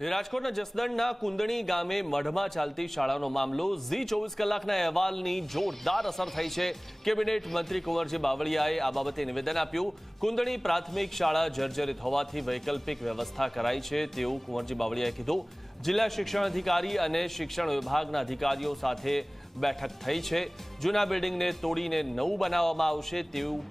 રાજકોટના જસદણના કુંદણી ગામે મઢમાં ચાલતી શાળાનો મામલો ઝી ચોવીસ કલાકના અહેવાલની જોરદાર અસર થઈ છે. કેબિનેટ મંત્રી કુંવરજી બાવળિયાએ આ બાબતે નિવેદન આપ્યું. કુંદણી પ્રાથમિક શાળા જર્જરિત હોવાથી વૈકલ્પિક વ્યવસ્થા કરાઈ છે તેવું કુંવરજી બાવળિયાએ કીધું. જિલ્લા શિક્ષણ અધિકારી અને શિક્ષણ વિભાગના અધિકારીઓ સાથે બેઠક થઈ છે. જૂના બિલ્ડિંગને તોડીને નવું બનાવવામાં આવશે તેવું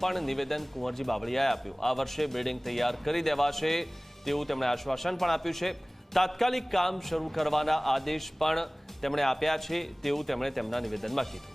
પણ નિવેદન કુંવરજી બાવળિયાએ આપ્યું. આ વર્ષે બિલ્ડિંગ તૈયાર કરી દેવાશે તેવું તેમણે આશ્વાસન પણ આપ્યું છે. તાત્કાલિક કામ શરૂ કરવાના આદેશ પણ તેમણે આપ્યા છે તેવું તેમણે તેમના નિવેદનમાં કીધું.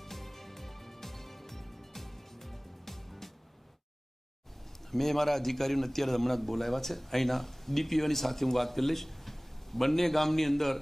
મેં મારા અધિકારીઓને અત્યારે હમણાં જ બોલાવ્યા છે. અહીંના ડીપીઓની સાથે હું વાત કરી લઈશ. બંને ગામની અંદર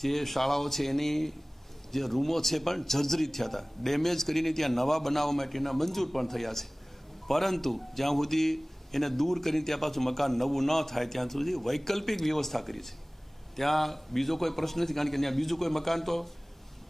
જે શાળાઓ છે, એની જે રૂમો છે પણ જર્જરિત થયા હતા. ડેમેજ કરીને ત્યાં નવા બનાવવા માટેના મંજૂર પણ થયા છે. પરંતુ જ્યાં સુધી એને દૂર કરીને ત્યાં પાછું મકાન નવું ન થાય, ત્યાં સુધી વૈકલ્પિક વ્યવસ્થા કરી છે. ત્યાં બીજો કોઈ પ્રશ્ન નથી, કારણ કે ત્યાં બીજું કોઈ મકાન તો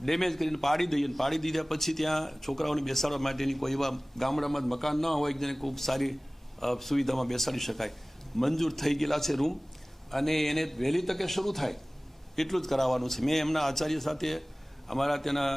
ડેમેજ કરીને પાડી દઈએ પાડી દીધા પછી ત્યાં છોકરાઓને બેસાડવા માટેની કોઈ એવા ગામડામાં મકાન ન હોય જેને ખૂબ સારી સુવિધામાં બેસાડી શકાય. મંજૂર થઈ ગયેલા છે રૂમ અને એને વહેલી તકે શરૂ થાય. એટલું જ કરાવવાનું છે. મેં એમના આચાર્ય સાથે, અમારા ત્યાંના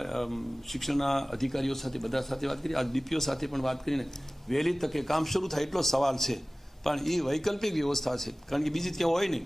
શિક્ષણના અધિકારીઓ સાથે બધા સાથે વાત કરી. આ ડીપીઓ સાથે પણ વાત કરીને વહેલી તકે કામ શરૂ થાય એટલો સવાલ છે. પણ એ વૈકલ્પિક વ્યવસ્થા છે. કારણ કે બીજી ત્યાં હોય નહીં.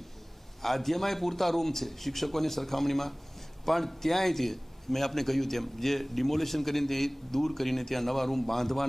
આધ્યમાંય પૂરતા રૂમ છે, શિક્ષકોની સરખામણીમાં. પણ ત્યાંય મેં આપને કહ્યું તેમ, જે ડિમોલેશન કરીને તે દૂર કરીને ત્યાં નવા રૂમ બાંધવાના